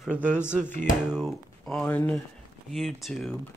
For those of you on YouTube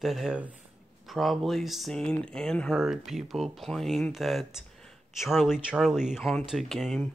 that have probably seen and heard people playing that Charlie Charlie haunted game,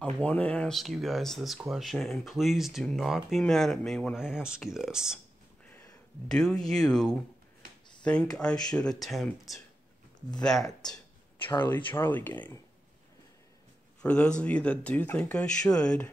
I want to ask you guys this question, and please do not be mad at me when I ask you this. Do you think I should attempt that Charlie Charlie game? For those of you that do think I should,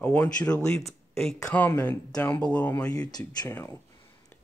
I want you to leave a comment down below on my YouTube channel.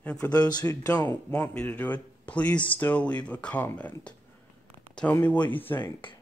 And for those who don't want me to do it, please still leave a comment. Tell me what you think.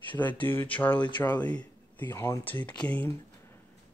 Should I do Charlie Charlie, the haunted game,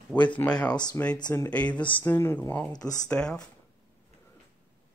with my housemates in Aveston and all the staff?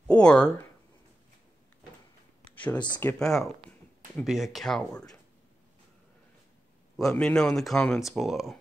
Or should I skip out and be a coward? Let me know in the comments below.